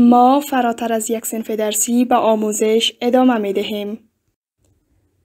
ما فراتر از یک صنف درسی به آموزش ادامه می دهیم.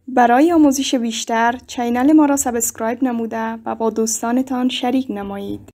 برای آموزش بیشتر چینل ما را سابسکرایب نموده و با دوستانتان شریک نمایید.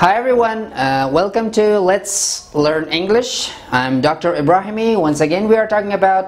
Hi everyone, uh, welcome to Let's Learn English. I'm Dr. Ibrahimi. Once again, we are talking about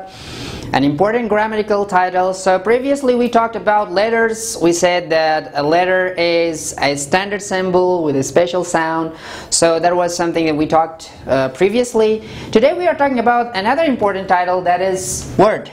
an important grammatical title. So, previously, we talked about letters. We said that a letter is a standard symbol with a special sound. So, that was something that we talked uh, previously. Today, we are talking about another important title that is word.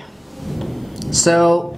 So,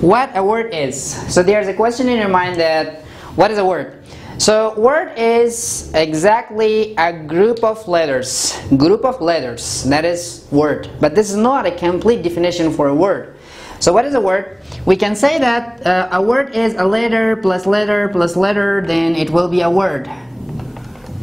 what a word is. So, there's a question in your mind that what is a word? So word is exactly a group of letters. Group of letters. That is word. But this is not a complete definition for a word. So what is a word? We can say that uh, a word is a letter plus letter plus letter, then it will be a word.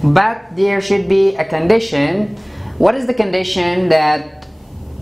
But there should be a condition. What is the condition that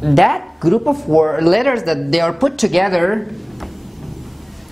that group of letters that they are put together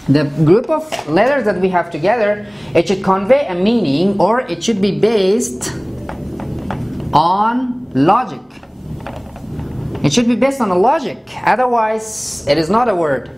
the group of letters that we have together it should convey a meaning or it should be based on logic. It should be based on a logic otherwise it is not a word.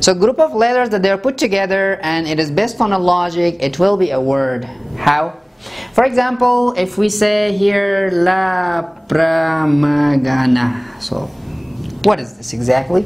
So group of letters that they are put together and it is based on a logic it will be a word. How? For example if we say here la pramagana so what is this exactly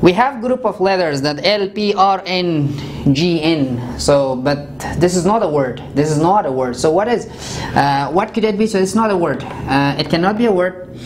we have group of letters that L, P, R, N, G, N. So, but this is not a word. This is not a word. So, what is? Uh, what could it be? So, it's not a word. Uh, it cannot be a word.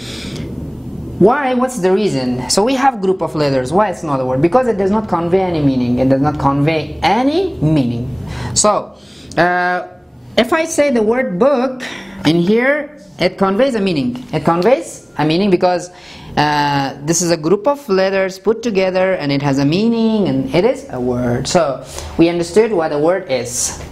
Why? What's the reason? So, we have group of letters. Why it's not a word? Because it does not convey any meaning. It does not convey any meaning. So, uh, if I say the word book in here, it conveys a meaning. It conveys a meaning because uh, this is a group of letters put together and it has a meaning and it is a word so we understood what a word is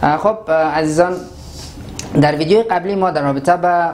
uh, خب uh, عزیزان در ویدیو قبلی ما در رابطه با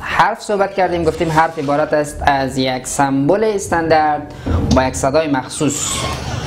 حرف صحبت کردیم گفتیم حرف عبارت است از یک سمبل استاندارد با یک صدای مخصوص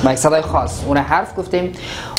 با یک خاص. اون حرف گفتیم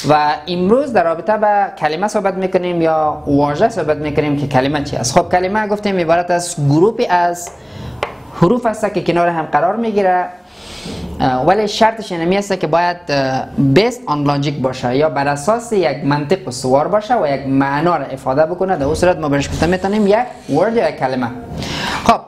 و امروز در رابطه با کلمه صحبت می‌کنیم یا واژه صحبت می‌کنیم که کلمه چی است. خب کلمه گفتیم عبارت از گروپی از حروف هست که کنار هم قرار می‌گیره. ولی شرطش اینمی است که باید بیس آن لاجیک باشه یا بر اساس یک منطق سوار باشه و یک معنا را افاده بکنه. در اون صورت ما برش گفته می‌تونیم یک ورد یا یک کلمه. خب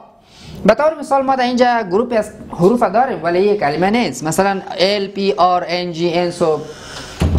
به طور مثال ما در اینجا گروپی از حروف داریم. ولی یک کلمه نیست. مثلا L, P, R, N, G, N سو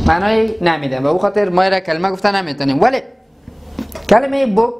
معنای نمیده و او خاطر ما را کلمه گفته نمی‌تونیم. ولی کلمه بوک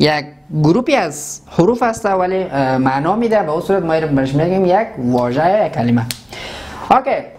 یک گروپی از حروف هست ولی معنا میده. به اون صورت ما برش میگیم یک واژه یک کلمه. okay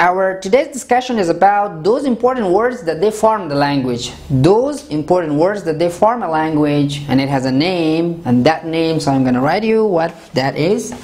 Our today's discussion is about those important words that they form the language. Those important words that they form a language and it has a name and that name so I'm going to write you what that is.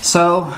So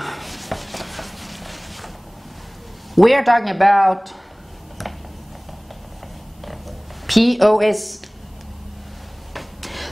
we are talking about POS.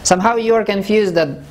Somehow you are confused that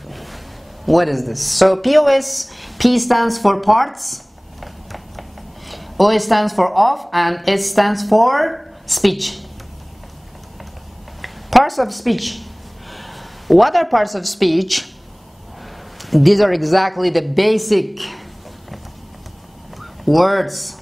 what is this? So POS, P stands for parts, O stands for off, and S stands for speech. Parts of speech. What are parts of speech? These are exactly the basic words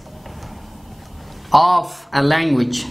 of a language.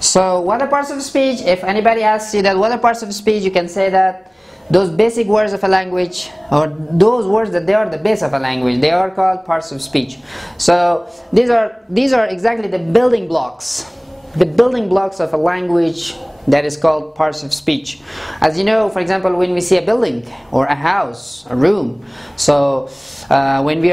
So what are parts of speech? If anybody asks you that what are parts of speech, you can say that those basic words of a language or those words that they are the base of a language, they are called parts of speech. So these are these are exactly the building blocks. The building blocks of a language that is called parts of speech. As you know, for example, when we see a building or a house, a room, so uh, when we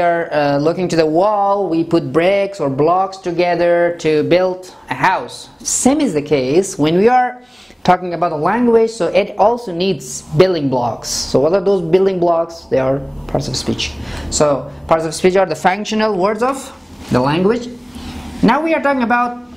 are uh, looking to the wall, we put bricks or blocks together to build a house. Same is the case when we are talking about a language, so it also needs building blocks. So what are those building blocks? They are parts of speech. So parts of speech are the functional words of the language. Now we are talking about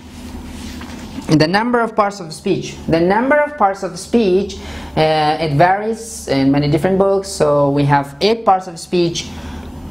the number of parts of speech the number of parts of speech uh, it varies in many different books so we have eight parts of speech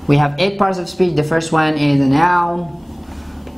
we have eight parts of speech the first one is a noun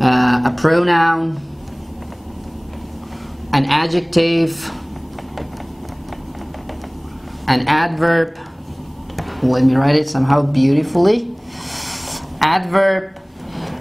uh, a pronoun, an adjective, an adverb. Let me write it somehow beautifully. Adverb,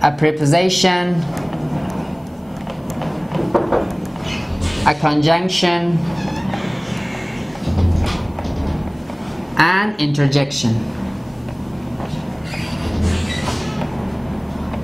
a preposition, a conjunction, and interjection.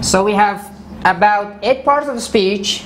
So we have about eight parts of speech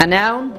a noun,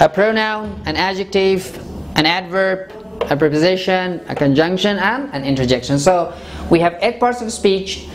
a pronoun, an adjective, an adverb, a preposition, a conjunction, and an interjection. So we have eight parts of speech.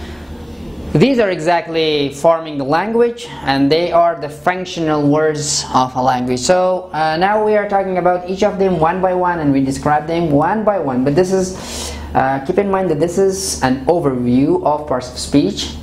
These are exactly forming the language and they are the functional words of a language. So uh, now we are talking about each of them one by one and we describe them one by one. But this is, uh, keep in mind that this is an overview of parts of speech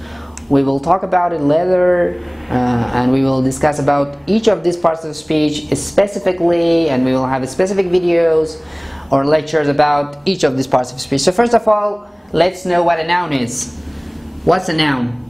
we will talk about it later uh, and we will discuss about each of these parts of speech specifically and we will have specific videos or lectures about each of these parts of speech. So first of all, let's know what a noun is. What's a noun?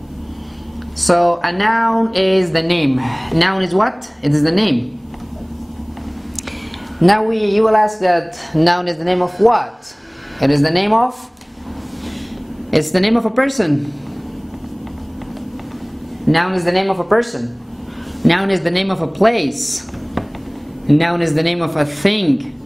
So a noun is the name. Noun is what? It is the name. Now we, you will ask that noun is the name of what? It is the name of? It's the name of a person Noun is the name of a person. Noun is the name of a place. Noun is the name of a thing.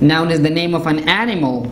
Noun is the name of an animal.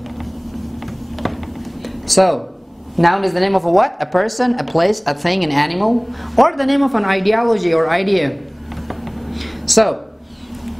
So, noun is the name of a what? A person, a place, a thing, an animal, or the name of an ideology or idea. So,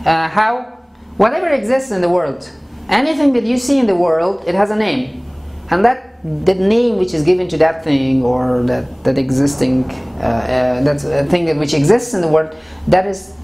uh, how? Whatever exists in the world, anything that you see in the world, it has a name. And that the name which is given to that thing or that that existing uh, uh, that's a thing that which exists in the world that is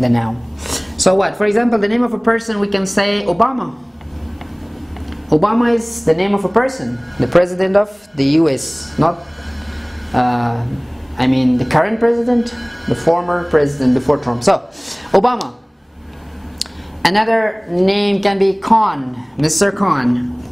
the noun. So what? For example the name of a person we can say Obama. Obama is the name of a person the president of the US not uh, I mean the current president the former president before Trump. So Obama. Another name can be Khan Mr. Khan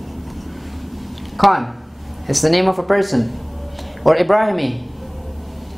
Khan. It's the name of a person. Or Ibrahimi.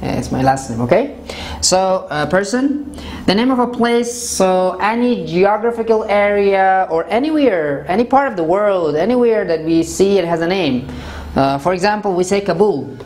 It's my last name okay? So a person. The name of a place so any geographical area or anywhere any part of the world anywhere that we see it has a name. Uh, for example we say Kabul.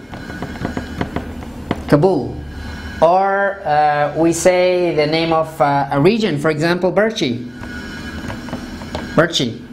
Kabul. Or uh, we say the name of uh, a region. For example Birchi Birchi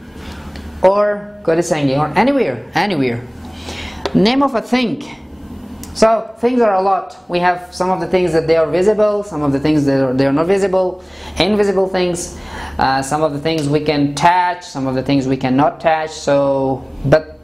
or Kote Sangi or anywhere, anywhere. Name of a thing. So things are a lot. We have some of the things that they are visible, some of the things that are, they are not visible, invisible things. Uh, some of the things we can touch, some of the things we cannot touch. So, but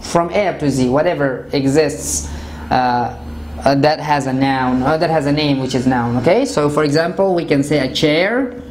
from A to Z, whatever exists uh, uh, that has a noun, uh, that has a name which is noun. Okay. So, for example, we can say a chair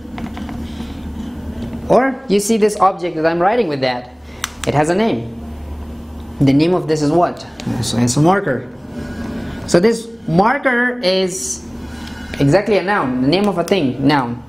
or you see this object that I'm writing with that. It has a name. The name of this is what? So it's a marker. So this marker is exactly a noun. The name of a thing, noun.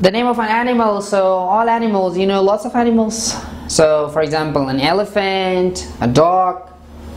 The name of an animal, so all animals, you know, lots of animals. So for example, an elephant, a dog,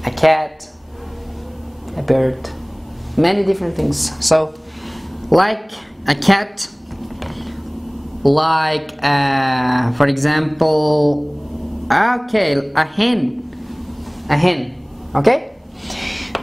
a cat, a bird, many different things. So like a cat like uh, for example okay a hen. A hen okay?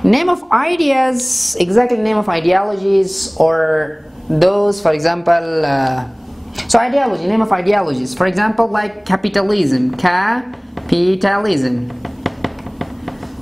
Name of ideas exactly name of ideologies or those for example uh, so ideology name of ideologies. For example like capitalism capitalism.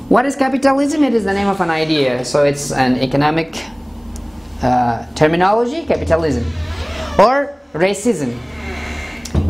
What is capitalism? It is the name of an idea. So it's an economic uh, terminology capitalism. Or racism,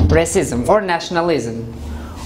racism or nationalism,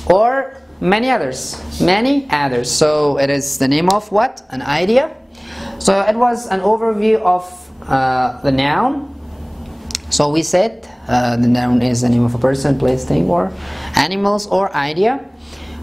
or many others, many others. So it is the name of what? An idea. So it was an overview of uh, the noun. So we said uh, the noun is the name of a person, place, thing or animals or idea.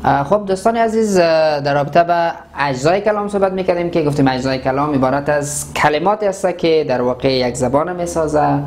خب دوستان عزیز در رابطه با اجزای کلام صحبت میکردیم که گفتیم اجزای کلام عبارت از کلماتی هست که در واقع یک زبان میسازه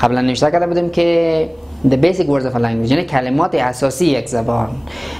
قبلا نوشته کرده بودیم که the basic words of a language یعنی کلمات اساسی یک زبان.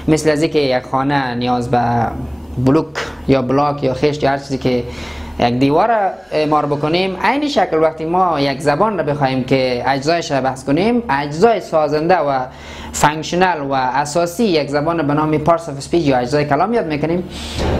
مثل از که یک خانه نیاز به بلوک یا بلاک یا خشت یا هر چیزی که یک دیوار اعمار بکنیم عین شکل وقتی ما یک زبان را بخوایم که اجزایش را بحث کنیم اجزای سازنده و فانکشنال و اساسی یک زبان به نام پارس اف اسپیچ یا اجزای کلام یاد می‌کنیم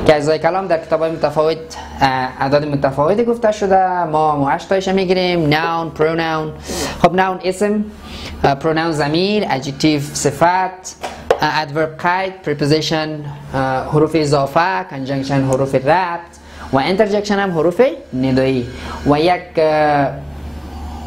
که اجزای کلام در کتاب متفاوت اعداد متفاوتی گفته شده. ما مو تایش می‌گیریم. ناون پروناون خب ناون اسم. پروناون زمیر ادجکتیو صفت. ادورب قید. Preposition حروف اضافه. کنجنکشن حروف ربط. و انترجکشن هم حروف ندایی. و یک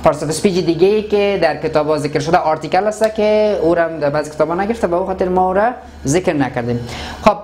پارس اف دیگه ای که در کتاب ذکر شده آرتیکل هست که او را در بعض کتاب نگرفته به خاطر ما او را ذکر نکردیم. خب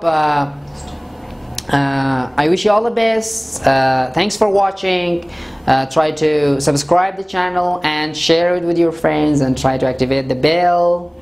I wish you all the best. Uh, thanks for watching. Uh, try to subscribe the channel and share it with your friends and try to activate the bell.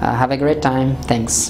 have a great time. Thanks.